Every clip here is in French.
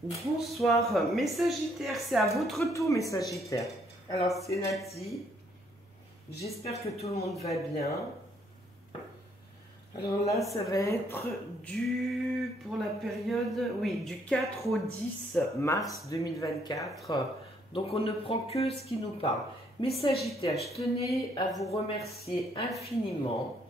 Bonsoir, mes Sagittaires, c'est à votre tour mes Sagittaires. Alors c'est Nati, j'espère que tout le monde va bien. Alors là, ça va être du, pour la période, oui, du 4 au 10 mars 2024. Donc on ne prend que ce qui nous parle. Mes Sagittaires, je tenais à vous remercier infiniment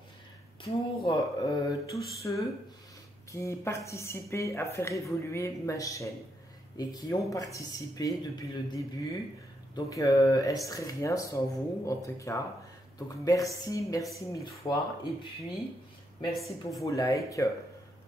pour euh, tous ceux qui participaient à faire évoluer ma chaîne et qui ont participé depuis le début. Donc, euh, elle serait rien sans vous, en tout cas. Donc, merci, merci mille fois. Et puis, merci pour vos likes,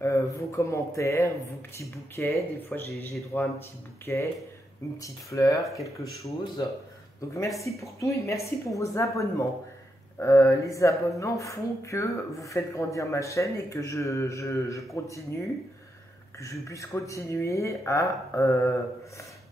euh, vos commentaires, vos petits bouquets. Des fois, j'ai droit à un petit bouquet, une petite fleur, quelque chose. Donc, merci pour tout et merci pour vos abonnements. Euh, les abonnements font que vous faites grandir ma chaîne et que je, continue, que je puisse continuer à euh,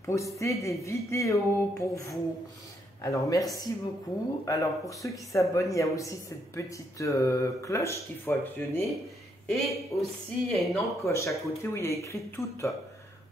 poster des vidéos pour vous. Alors, merci beaucoup. Alors, pour ceux qui s'abonnent, il y a aussi cette petite euh, cloche qu'il faut actionner. Et aussi, il y a une encoche à côté où il y a écrit « Toutes ».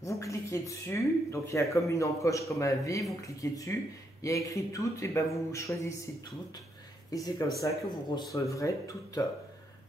Vous cliquez dessus. Donc, il y a comme une encoche comme un V. Vous cliquez dessus. Il y a écrit « Toutes » et ben vous choisissez « Toutes ». Et c'est comme ça que vous recevrez toutes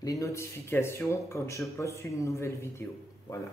les notifications quand je poste une nouvelle vidéo. Voilà.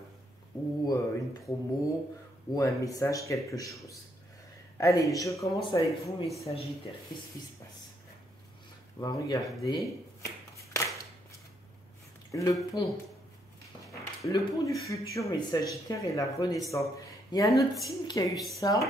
Ou euh, une promo, ou un message, quelque chose. Allez, je commence avec vous, mes Sagittaires. Qu'est-ce qui se passe? On va regarder. Le pont. Le pont du futur, mes Sagittaires, et la renaissance. Il y a un autre signe qui a eu ça.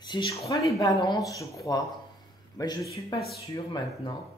Si je crois les balances, je crois. Ben, je ne suis pas sûre maintenant.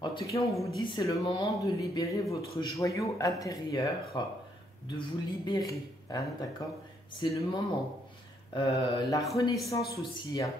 En tout cas, on vous dit c'est le moment de libérer votre joyau intérieur, de vous libérer, hein, d'accord? C'est le moment. Euh, la renaissance aussi. Hein.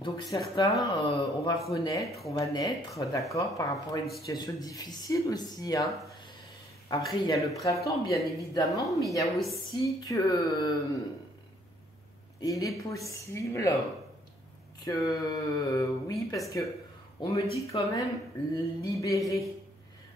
Donc certains, euh, on va renaître, on va naître, d'accord, par rapport à une situation difficile aussi. Hein. Après, il y a le printemps, bien évidemment, mais il y a aussi que euh, il est possible que on me dit quand même libérer.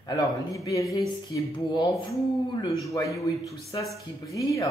Alors, libérer ce qui est beau en vous, le joyau et tout ça, ce qui brille.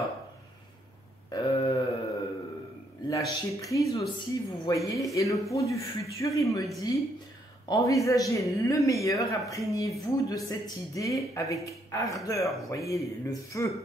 Euh, lâcher prise aussi, vous voyez. Et le pont du futur, il me dit, envisagez le meilleur, imprégnez-vous de cette idée avec ardeur. Voyez, le feu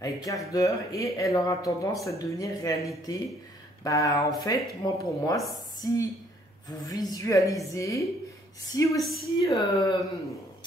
avec ardeur et elle aura tendance à devenir réalité. Bah, en fait, moi pour moi, si vous visualisez, si aussi, euh,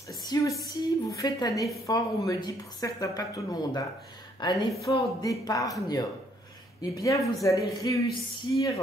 si aussi vous faites un effort, on me dit pour certains, pas tout le monde, hein, un effort d'épargne, eh bien vous allez réussir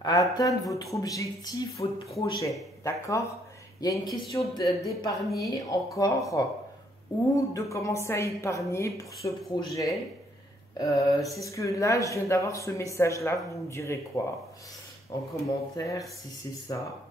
à atteindre votre objectif, votre projet, d'accord? Il y a une question d'épargner encore ou de commencer à épargner pour ce projet euh, c'est ce que là, je viens d'avoir ce message-là. Vous me direz quoi? En commentaire si c'est ça.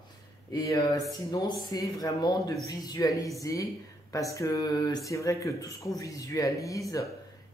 Et euh, sinon, c'est vraiment de visualiser parce que c'est vrai que tout ce qu'on visualise,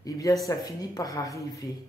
eh bien, ça finit par arriver.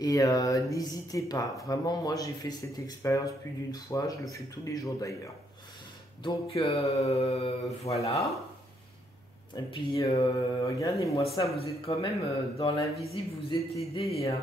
Et euh, n'hésitez pas. Vraiment, moi, j'ai fait cette expérience plus d'une fois. Je le fais tous les jours d'ailleurs. Donc, voilà. Et puis, euh, regardez-moi ça, vous êtes quand même euh, dans l'invisible, vous êtes aidé. Hein.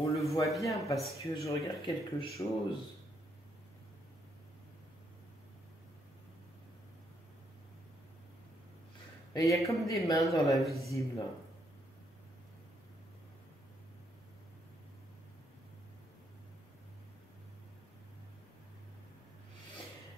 On le voit bien parce que je regarde quelque chose. Il y a comme des mains dans l'invisible.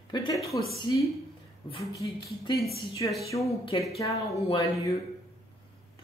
Peut-être aussi vous qui quittez une situation ou quelqu'un ou un lieu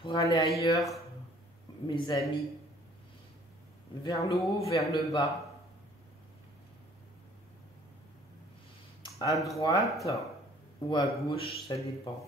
pour aller ailleurs, mes amis, vers le haut, vers le bas, à droite ou à gauche, ça dépend.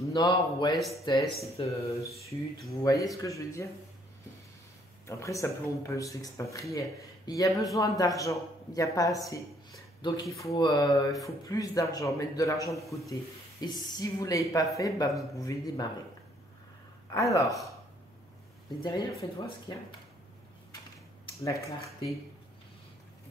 Nord, ouest, est, euh, sud, vous voyez ce que je veux dire? Après, ça peut, on peut s'expatrier. Il y a besoin d'argent, il n'y a pas assez. Donc il faut, euh, il faut plus d'argent, mettre de l'argent de côté. Et si vous ne l'avez pas fait, bah, vous pouvez démarrer. Alors, et derrière, faites voir ce qu'il y a. La clarté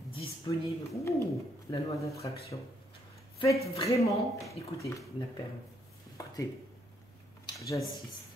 disponible. Ouh, la loi d'attraction. Faites vraiment, écoutez, la perle, écoutez, j'insiste.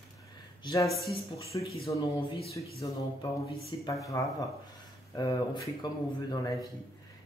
J'insiste pour ceux qui en ont envie, ceux qui en ont pas envie, c'est pas grave. Euh, on fait comme on veut dans la vie.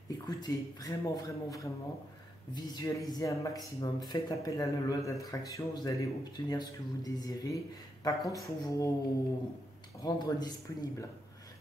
Écoutez, vraiment, vraiment, vraiment, visualisez un maximum. Faites appel à la loi d'attraction, vous allez obtenir ce que vous désirez. Par contre, il faut vous rendre disponible.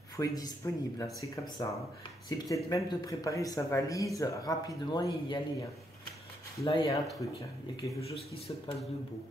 Il faut être disponible, hein, c'est comme ça. Hein. C'est peut-être même de préparer sa valise rapidement et y aller. Hein. Là, il y a un truc, il y a quelque chose qui se passe de beau.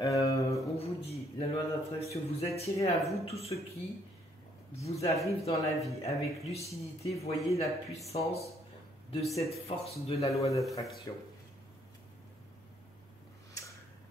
Euh, on vous dit, la loi d'attraction, vous attirez à vous tout ce qui vous arrive dans la vie. Avec lucidité, voyez la puissance de cette force de la loi d'attraction.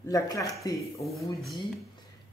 La clarté, on vous dit,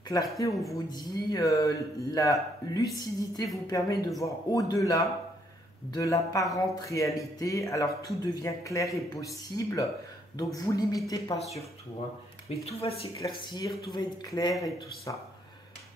clarté, on vous dit, euh, la lucidité vous permet de voir au-delà de l'apparente réalité. Alors tout devient clair et possible. Donc vous limitez pas surtout. Hein. Mais tout va s'éclaircir, tout va être clair et tout ça.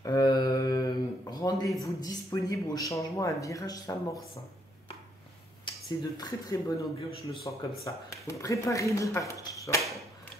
Euh, rendez-vous disponible au changement, un virage s'amorce. C'est de très très bon augure, je le sens comme ça. Donc préparez de l'argent,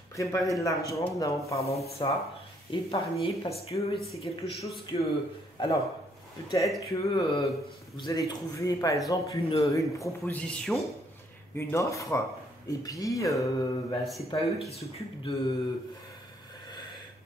préparez de l'argent en parlant de ça. Épargnez parce que c'est quelque chose que... Alors, peut-être que euh, vous allez trouver par exemple une, proposition, une offre, et puis euh, bah, c'est pas eux qui s'occupent de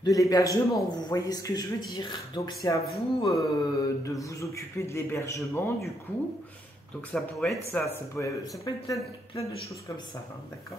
de l'hébergement, vous voyez ce que je veux dire. Donc c'est à vous euh, de vous occuper de l'hébergement du coup. Donc ça pourrait être ça, ça peut, ça peut être plein, de choses comme ça, hein, d'accord?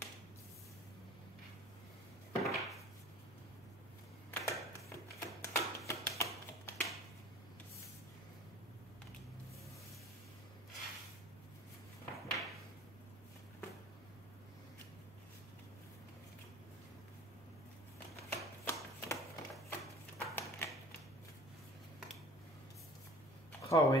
Ah oui.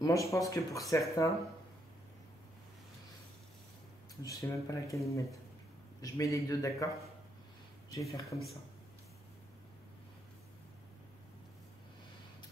Moi, je pense que pour certains, je sais même pas laquelle mettent. Je mets les deux, d'accord? Je vais faire comme ça.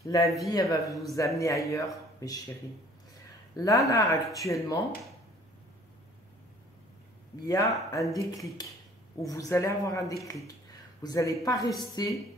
La vie, elle va vous amener ailleurs, mes chéris. Là, là, actuellement, il y a un déclic, où vous allez avoir un déclic. Vous n'allez pas rester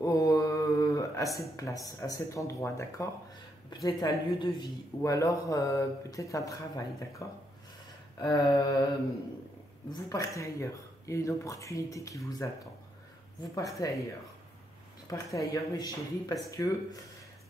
à cette place, à cet endroit, d'accord? Peut-être un lieu de vie ou alors euh, peut-être un travail, d'accord? Euh, Vous partez ailleurs. Il y a une opportunité qui vous attend. Vous partez ailleurs. Vous partez ailleurs, mes chéris, parce que...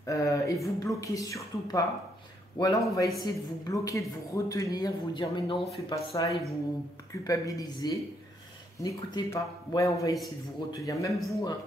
Euh, et vous bloquez surtout pas. Ou alors on va essayer de vous bloquer, de vous retenir, vous dire mais non, fais pas ça et vous culpabiliser. N'écoutez pas. Ouais, on va essayer de vous retenir. Même vous, hein.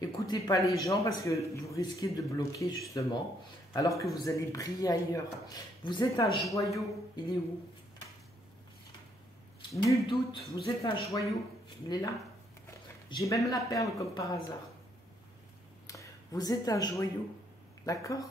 Écoutez pas les gens parce que vous risquez de bloquer justement, alors que vous allez briller ailleurs. Vous êtes un joyau, il est où? Nul doute, vous êtes un joyau, il est là. J'ai même la perle comme par hasard. Vous êtes un joyau, d'accord?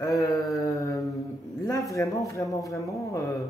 Euh, Là, vraiment, vraiment, vraiment, euh,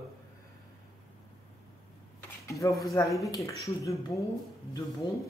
il va vous arriver quelque chose de beau, de bon,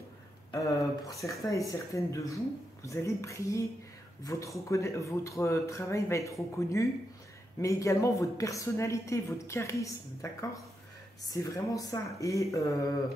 euh, pour certains et certaines de vous, vous allez prier. Votre, votre travail va être reconnu, mais également votre personnalité, votre charisme, d'accord? C'est vraiment ça. Et euh,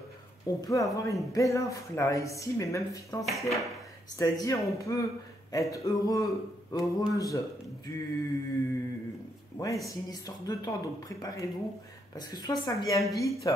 on peut avoir une belle offre là, ici, mais même financière. C'est-à-dire, on peut être heureux, heureuse du... Ouais, c'est une histoire de temps, donc préparez-vous. Parce que soit ça vient vite,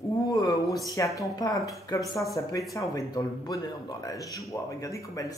ou euh, on s'y attend pas, un truc comme ça, ça peut être ça, on va être dans le bonheur, dans la joie. Regardez comment elle,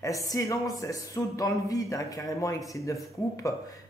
elle s'élance, elle saute dans le vide, hein, carrément avec ses neuf coupes.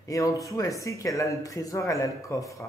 Et en dessous, elle sait qu'elle a le trésor, elle a le coffre.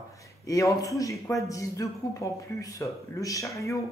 Et en dessous, j'ai quoi? 10 de coupes en plus. Le chariot.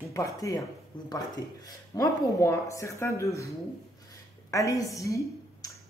Vous partez, hein, vous partez. Moi, pour moi, certains de vous, allez-y.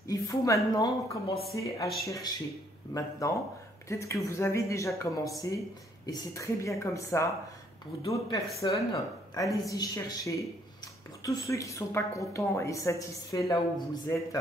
Il faut maintenant commencer à chercher. Maintenant, peut-être que vous avez déjà commencé et c'est très bien comme ça. Pour d'autres personnes, allez-y chercher. Pour tous ceux qui ne sont pas contents et satisfaits là où vous êtes,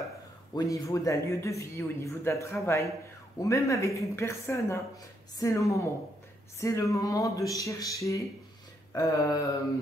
au niveau d'un lieu de vie, au niveau d'un travail, ou même avec une personne, hein, c'est le moment. C'est le moment de chercher. Euh,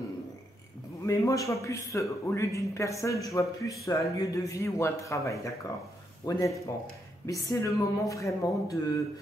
mais moi, je vois plus, au lieu d'une personne, je vois plus un lieu de vie ou un travail, d'accord Honnêtement. Mais c'est le moment vraiment de,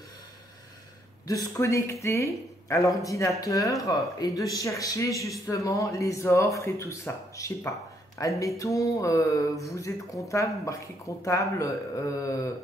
de se connecter à l'ordinateur et de chercher justement les offres et tout ça. Je sais pas. Admettons, euh, vous êtes comptable, marqué comptable euh,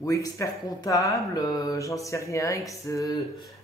ou expert comptable, euh, j'en sais rien, ex,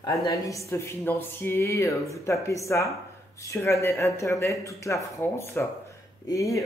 analyste financier, vous tapez ça sur Internet, toute la France, et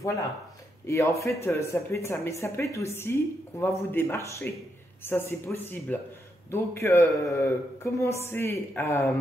voilà. Et en fait, ça peut être ça, mais ça peut être aussi qu'on va vous démarcher, ça c'est possible. Donc, euh, commencez à,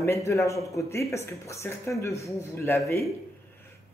mettre de l'argent de côté parce que pour certains de vous, vous l'avez.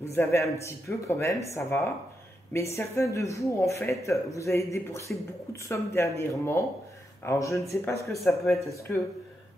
Vous avez un petit peu quand même, ça va. Mais certains de vous, en fait, vous avez déboursé beaucoup de sommes dernièrement. Alors, je ne sais pas ce que ça peut être. Est-ce que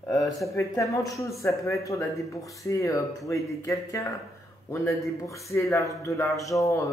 euh, ça peut être tellement de choses Ça peut être, on a déboursé euh, pour aider quelqu'un. On a déboursé de l'argent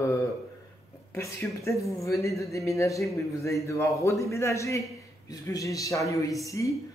parce que peut-être vous venez de déménager, mais vous allez devoir redéménager puisque j'ai chariot ici.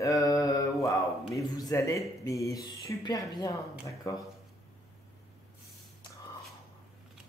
Euh, waouh, mais vous allez mais super bien, d'accord?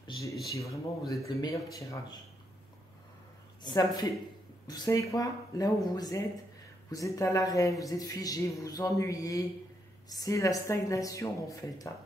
J'ai vraiment, vous êtes le meilleur tirage. Ça me fait, vous savez quoi? Là où vous êtes, vous êtes à l'arrêt, vous êtes figé, vous vous ennuyez. C'est la stagnation en fait. Hein.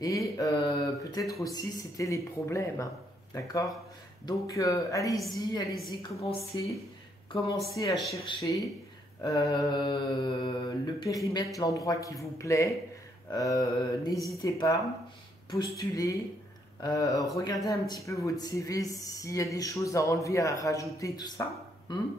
Et euh, peut-être aussi c'était les problèmes, hein. d'accord? Donc euh, allez-y, allez-y, commencez commencez à chercher euh, le périmètre, l'endroit qui vous plaît. Euh, n'hésitez pas, postulez, euh, regardez un petit peu votre CV s'il y a des choses à enlever, à rajouter, tout ça. Hein.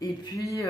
Et puis,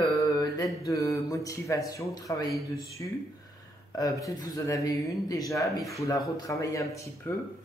l'aide de motivation, travaillez dessus. Peut-être vous en avez une déjà, mais il faut la retravailler un petit peu.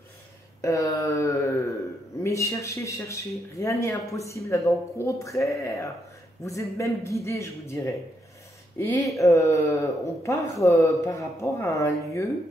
Euh, mais cherchez, cherchez. Rien n'est impossible là-dedans. Au contraire, vous êtes même guidé, je vous dirais. Et euh, on part euh, par rapport à un lieu.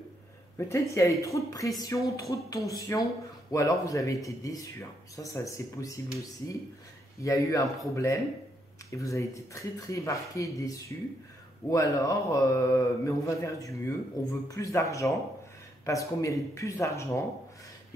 Peut-être il y avait trop de pression, trop de tension, ou alors vous avez été déçu. Hein. Ça, ça c'est possible aussi. Il y a eu un problème et vous avez été très très marqué déçu. Ou alors, mais on va vers du mieux. On veut plus d'argent parce qu'on mérite plus d'argent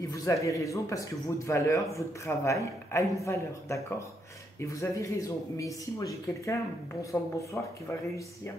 et vous avez raison parce que votre valeur, votre travail a une valeur, d'accord? Et vous avez raison. Mais ici, moi, j'ai quelqu'un, bon sang de bonsoir, qui va réussir.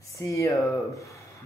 C'est... Euh,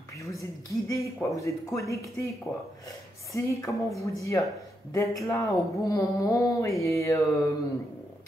puis vous êtes guidé, quoi. Vous êtes connecté, quoi. C'est, comment vous dire, d'être là au bon moment et euh,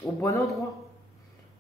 au bon endroit.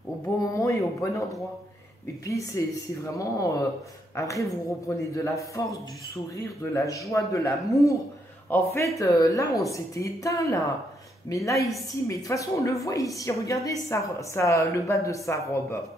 Au bon moment et au bon endroit. Et puis, c'est vraiment... Euh, après, vous reprenez de la force, du sourire, de la joie, de l'amour en fait, euh, là, on s'était éteint, là. Mais là, ici, mais de toute façon, on le voit ici. Regardez le bas de sa robe.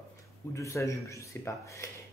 Ou de sa jupe, je ne sais pas.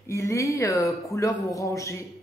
Il est euh, couleur orangée.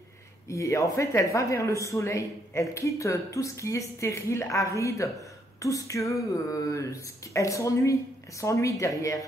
Et en fait, elle va vers le soleil. Elle quitte euh, tout ce qui est stérile, aride, tout ce que... elle s'ennuie. Elle s'ennuie derrière.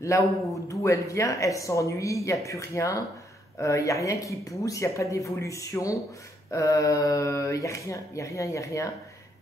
Là où d'où elle vient, elle s'ennuie. Il n'y a plus rien. Il n'y a rien qui pousse. Il n'y a pas d'évolution. Il euh, n'y a rien, il n'y a rien, il n'y a rien.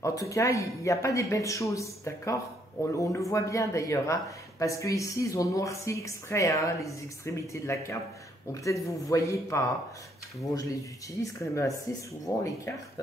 En tout cas, il n'y a pas des belles choses, d'accord? On, le voit bien d'ailleurs, hein, parce qu'ici, ils ont noirci extrait hein, les extrémités de la carte. Bon, peut-être vous ne voyez pas, parce que bon, je les utilise quand même assez souvent, les cartes.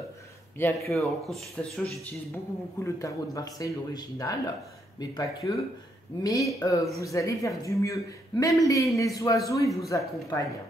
Bien qu'en consultation, j'utilise beaucoup, beaucoup le tarot de Marseille, l'original, mais pas que. Mais euh, vous allez vers du mieux. Même les, les oiseaux, ils vous accompagnent.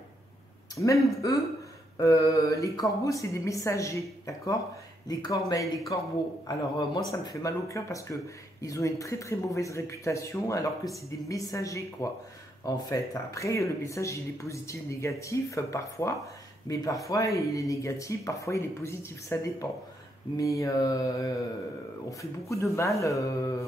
Même eux, euh, les corbeaux, c'est des messagers, d'accord? Les corbeilles, les corbeaux. Alors, euh, moi, ça me fait mal au cœur parce que ils ont une très, très mauvaise réputation, alors que c'est des messagers, quoi, en fait. Après, le message, il est positif, négatif, parfois. Mais parfois, il est négatif, parfois, il est positif. Ça dépend. Mais euh, on fait beaucoup de mal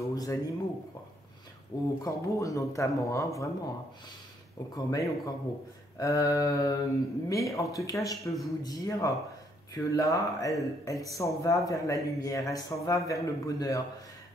aux animaux, quoi. Aux corbeaux, notamment, hein, vraiment. Hein. Aux corbeilles, aux corbeaux. Euh, mais en tout cas, je peux vous dire que là, elle, s'en va vers la lumière, elle s'en va vers le bonheur.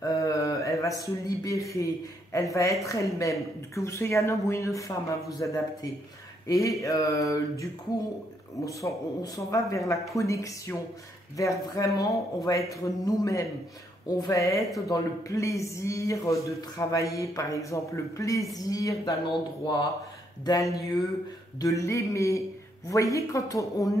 Euh, elle va se libérer, elle va être elle-même. Que vous soyez un homme ou une femme, hein, vous adaptez. Et euh, du coup, on s'en va vers la connexion, vers vraiment, on va être nous-mêmes. On va être dans le plaisir de travailler, par exemple, le plaisir d'un endroit, d'un lieu, de l'aimer. Vous voyez, quand on,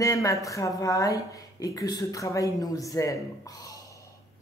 aime un travail et que ce travail nous aime, oh,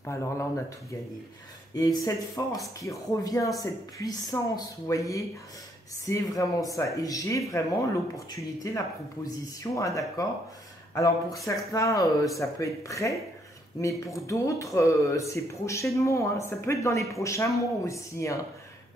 bah alors là, on a tout gagné. Et cette force qui revient, cette puissance, vous voyez, c'est vraiment ça. Et j'ai vraiment l'opportunité, la proposition, hein, d'accord? Alors pour certains, euh, ça peut être prêt, mais pour d'autres, euh, c'est prochainement. Hein. Ça peut être dans les prochains mois aussi. Hein.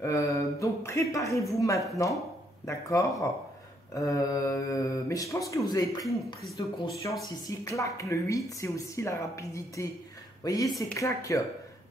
Euh, donc préparez-vous maintenant, d'accord? Mais je pense que vous avez pris une prise de conscience ici. Clac, le 8, c'est aussi la rapidité. Vous voyez, c'est clac.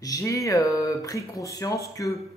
J'ai pris conscience que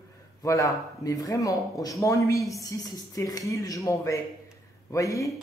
voilà, mais vraiment, je m'ennuie ici, c'est stérile, je m'en vais. Voyez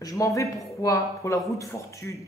Je m'en vais pourquoi Pour la route fortune.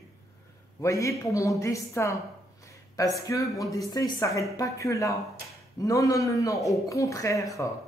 Voyez Pour mon destin. Parce que mon destin, il ne s'arrête pas que là. Non, non, non, non, au contraire.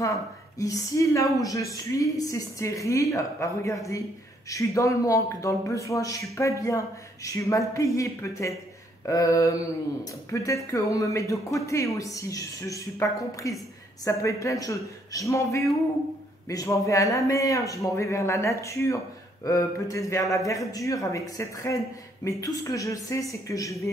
Hein, ici, là où je suis, c'est stérile. Bah, regardez, je suis dans le manque, dans le besoin, je suis pas bien, je suis mal payée peut-être. Euh, peut-être qu'on me met de côté aussi, je ne suis pas comprise. Ça peut être plein de choses. Je m'en vais où? Mais je m'en vais à la mer, je m'en vais vers la nature, euh, peut-être vers la verdure avec cette reine. Mais tout ce que je sais, c'est que je vais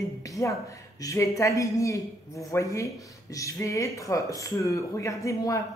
être bien, je vais être aligné. Vous voyez? Je vais être ce... Regardez-moi,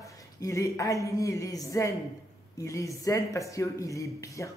il est aligné, il est zen. Il est zen parce qu'il est bien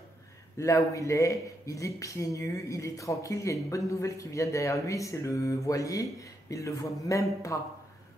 là où il est, il est pieds nus, il est tranquille, il y a une bonne nouvelle qui vient derrière lui, c'est le voilier, il ne le voit même pas.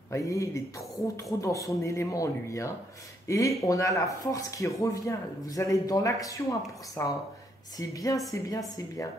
Vous voyez, il est trop, trop dans son élément, lui. Hein. Et on a la force qui revient. Vous allez être dans l'action hein, pour ça. Hein. C'est bien, c'est bien, c'est bien.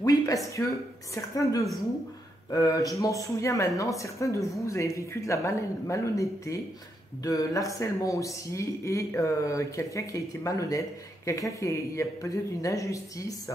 Oui, parce que certains de vous, euh, je m'en souviens maintenant, certains de vous, vous avez vécu de la malhonnêteté, de l'harcèlement aussi, et euh, quelqu'un qui a été malhonnête, quelqu'un qui il y a peut-être une injustice,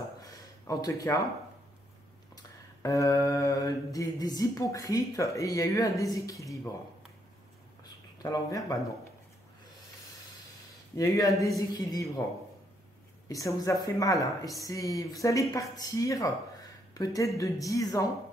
en tout cas, euh, des, hypocrites, et il y a eu un déséquilibre. Tout à l'envers, bah non. Il y a eu un déséquilibre. Et ça vous a fait mal. Hein. Et vous allez partir peut-être de 10 ans,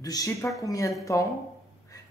de je sais pas combien de temps.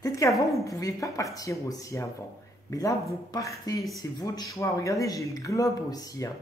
Peut-être qu'avant, vous ne pouviez pas partir aussi avant. Mais là, vous partez, c'est votre choix. Regardez, j'ai le globe aussi. Hein.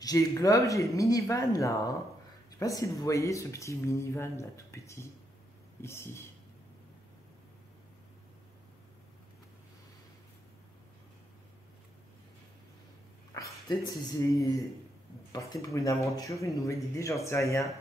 J'ai le globe, j'ai le minivan là. Hein. Je ne sais pas si vous voyez ce petit minivan là, tout petit, ici. Ah, peut-être c'est vous partez pour une aventure, une nouvelle idée, j'en sais rien.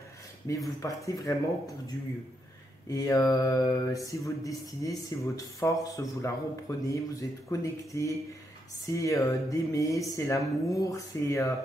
Mais vous partez vraiment pour du mieux. Et euh, c'est votre destinée, c'est votre force, vous la reprenez, vous êtes connecté, c'est euh, d'aimer, c'est l'amour, euh,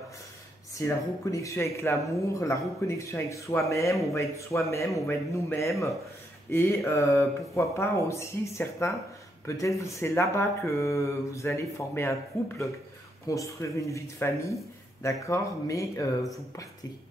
c'est la reconnexion avec l'amour, la reconnexion avec soi-même, on va être soi-même, on va être nous-mêmes. Et pourquoi pas aussi certains, peut-être c'est là-bas que vous allez former un couple, construire une vie de famille, d'accord? Mais vous partez.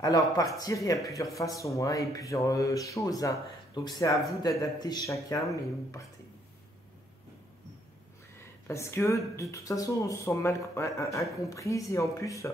Alors, partir, il y a plusieurs façons hein, et plusieurs euh, choses. Hein. Donc, c'est à vous d'adapter chacun, mais vous partez. Parce que, de toute façon, on se sent mal incomprise et en plus,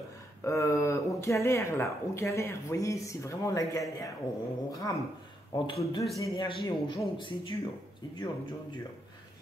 euh, on galère là, on galère. Vous voyez, c'est vraiment la galère. On, rame entre deux énergies, on jongle, c'est dur. C'est dur, dur, dur.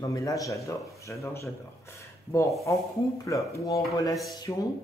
Non, mais là, j'adore, j'adore, j'adore. Bon, en couple ou en relation,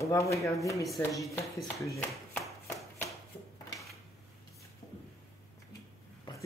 on va regarder mes sagittaires, qu'est-ce que j'ai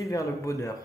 vers le bonheur.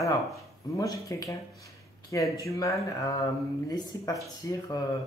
Alors, moi j'ai quelqu'un qui a du mal à laisser partir. Euh,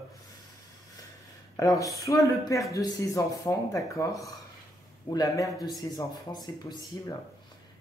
alors, soit le père de ses enfants, d'accord, ou la mère de ses enfants, c'est possible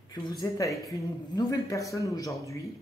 que vous êtes avec une nouvelle personne aujourd'hui,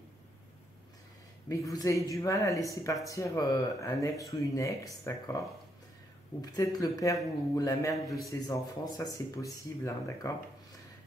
mais que vous avez du mal à laisser partir euh, un ex ou une ex, d'accord Ou peut-être le père ou la mère de ses enfants, ça c'est possible, hein, d'accord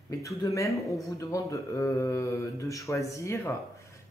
Mais tout de même, on vous demande euh, de choisir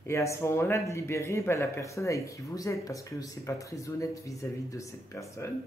et à ce moment-là de libérer bah, la personne avec qui vous êtes, parce que c'est pas très honnête vis-à-vis de cette personne.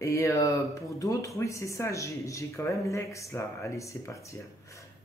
Et euh, pour d'autres, oui, c'est ça, j'ai quand même l'ex là à laisser partir.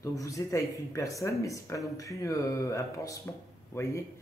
Donc vous êtes avec une personne, mais c'est pas non plus euh, un pansement, vous voyez.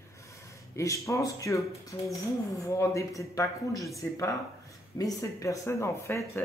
Et je pense que pour vous, vous vous rendez peut-être pas compte, je ne sais pas, mais cette personne, en fait,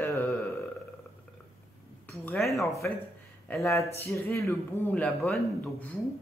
pour elle, en fait, elle a attiré le bon ou la bonne, donc vous,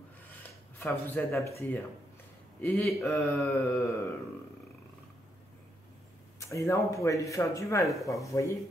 enfin vous adaptez. Hein. Et, euh, et là, on pourrait lui faire du mal, quoi, vous voyez.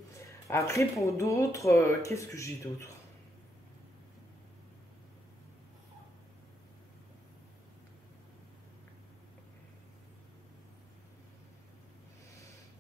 Après, pour d'autres, qu'est-ce que j'ai d'autre?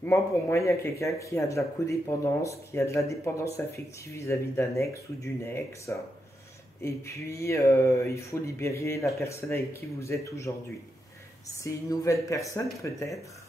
Moi, pour moi, il y a quelqu'un qui a de la codépendance, qui a de la dépendance affective vis-à-vis d'un ex ou d'une ex. Et puis, euh, il faut libérer la personne avec qui vous êtes aujourd'hui. C'est une nouvelle personne, peut-être,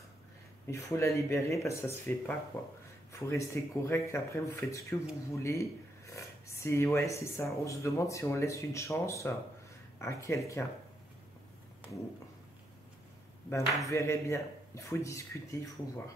il faut la libérer parce que ça ne se fait pas, quoi. Il faut rester correct. Après, vous faites ce que vous voulez. C'est, ouais, c'est ça. On se demande si on laisse une chance à quelqu'un. Ben, vous verrez bien. Il faut discuter, il faut voir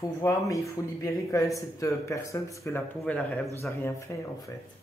faut voir, mais il faut libérer quand même cette euh, personne parce que la pauvre, elle, ne vous a rien fait en fait.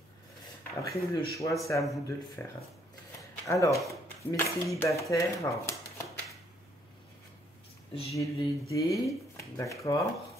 Après, le choix, c'est à vous de le faire. Alors, mes célibataires, j'ai les d'accord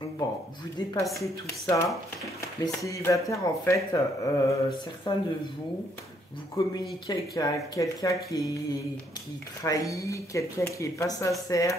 Bon, vous dépassez tout ça. Les célibataires, en fait, euh, certains de vous, vous communiquez avec quelqu'un qui, qui trahit, quelqu'un qui n'est pas sincère,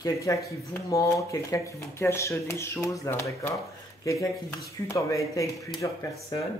quelqu'un qui vous ment, quelqu'un qui vous cache des choses, là, d'accord? Quelqu'un qui discute en vérité avec plusieurs personnes.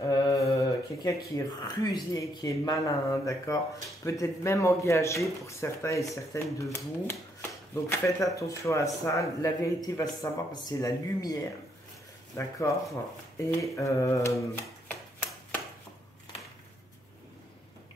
Euh, quelqu'un qui est rusé, qui est malin, d'accord? Peut-être même engagé pour certains et certaines de vous. Donc faites attention à ça. La vérité va se savoir parce que c'est la lumière. D'accord Et euh,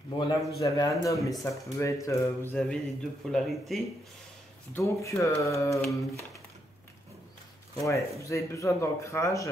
bon, là, vous avez un homme, mais ça peut être... Euh, vous avez les deux polarités. Donc, euh, ouais, vous avez besoin d'ancrage.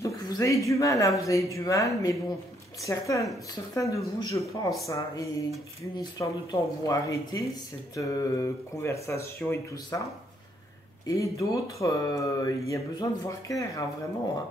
Donc, vous avez du mal, hein, vous avez du mal, mais bon, certains, certains de vous, je pense, hein, et une histoire de temps, vont arrêter cette conversation et tout ça. Et d'autres, euh, il y a besoin de voir clair, hein, vraiment. Hein.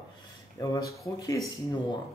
Et on va se croquer sinon. Hein.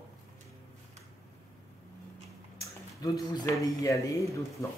D'autres, vous allez y aller, d'autres, non.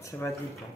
Ça va dépendre.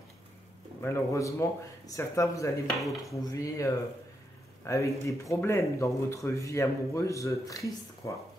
Malheureusement, certains, vous allez vous retrouver euh, avec des problèmes dans votre vie amoureuse triste, quoi.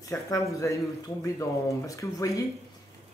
Certains, vous allez tomber dans... Parce que vous voyez,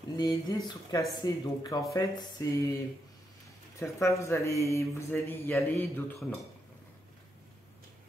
les dés sont cassés. Donc, en fait, c'est Certains, vous allez, vous allez y aller, d'autres non.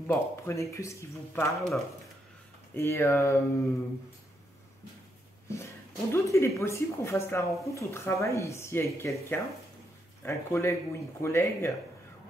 Bon, prenez que ce qui vous parle. Et euh, pour d'autres, il est possible qu'on fasse la rencontre au travail ici avec quelqu'un, un collègue ou une collègue,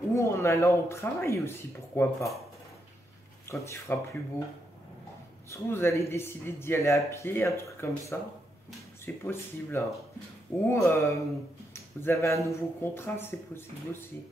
ou en allant au travail aussi, pourquoi pas, quand il fera plus beau. Soit vous allez décider d'y aller à pied, un truc comme ça, c'est possible. Hein. Ou euh, vous avez un nouveau contrat, c'est possible aussi.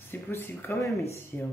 C'est possible quand même ici. Hein.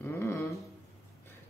Mmh.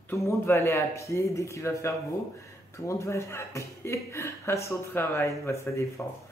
Tout le monde va aller à pied dès qu'il va faire beau. Tout le monde va aller à pied à son travail. ça dépend.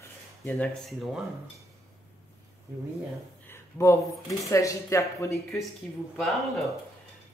Il y en a que c'est loin. Hein. Oui. Hein. Bon, les Sagittaires, prenez que ce qui vous parle.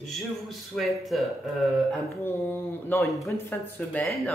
Je vous souhaite euh, un bon, non, une bonne fin de semaine.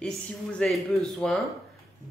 Et si vous avez besoin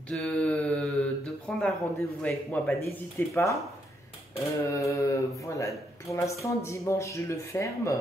de, de prendre un rendez-vous avec moi, bah, n'hésitez pas. Euh, voilà, pour l'instant, dimanche, je le ferme.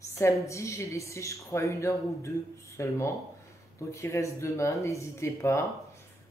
Samedi, j'ai laissé, je crois, une heure ou deux seulement. Donc, il reste demain, n'hésitez pas.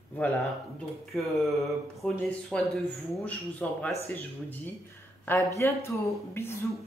Voilà, donc euh, prenez soin de vous, je vous embrasse et je vous dis à bientôt. Bisous.